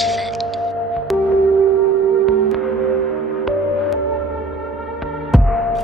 Effect.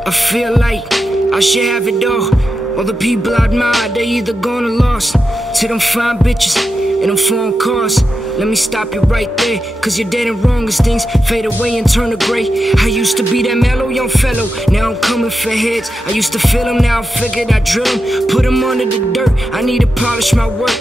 I feel like I should have it all. All the people I admire, they either gone or lost. To them fine bitches and them foreign cars. Let me stop you right there, cause you're dead and wrong as things fade away and turn to gray. I used to be that mellow young fellow, now I'm coming for heads. I used to feel them, now I figured I drill them, put them under the dirt. I need to polish my work.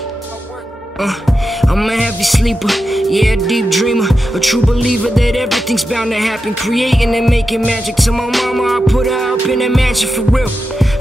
Uh. I'm a heavy sleeper, yeah, a deep dreamer, a true believer that everything's bound to happen. Creating and making magic. To my mama, I put her up in a mansion for real.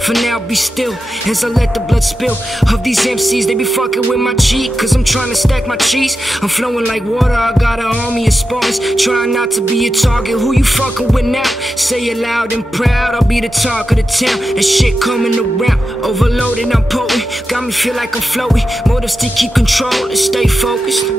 For now, be still as I let the blood spill of these MCs. They be fucking with my cheek, cause I'm trying to stack my cheese. I'm flowing like water, I got an army of Spartans. Trying not to be a target. Who you fucking with now? Say it loud and proud, I'll be the talk of the town. That shit coming around, overloaded, I'm potent. Got me feel like I'm floating. Motives to keep control and stay focused.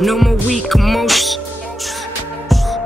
No more weak emotions.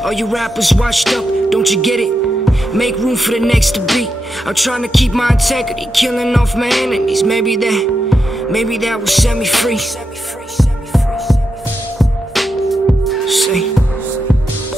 All you rappers washed up, don't you get it? Make room for the next to beat. I'm trying to keep my integrity, killing off my enemies. Maybe that, maybe that will set me free. Say,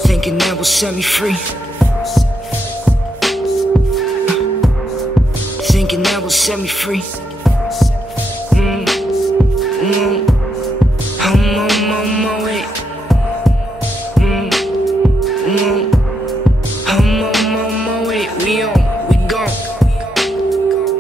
thinking that will set me free. Thinking that will set me free. Mm. I'm on my way. We on, we gone.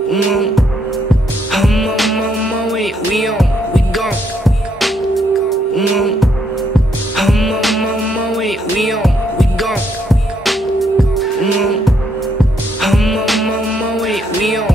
Mm. I'm on my way. We on, we gone. Mm. I'm on my way. We on, we gone. Mm. I'm on my way. We on,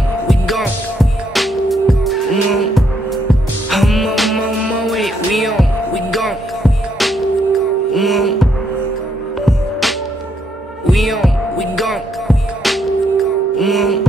Mm.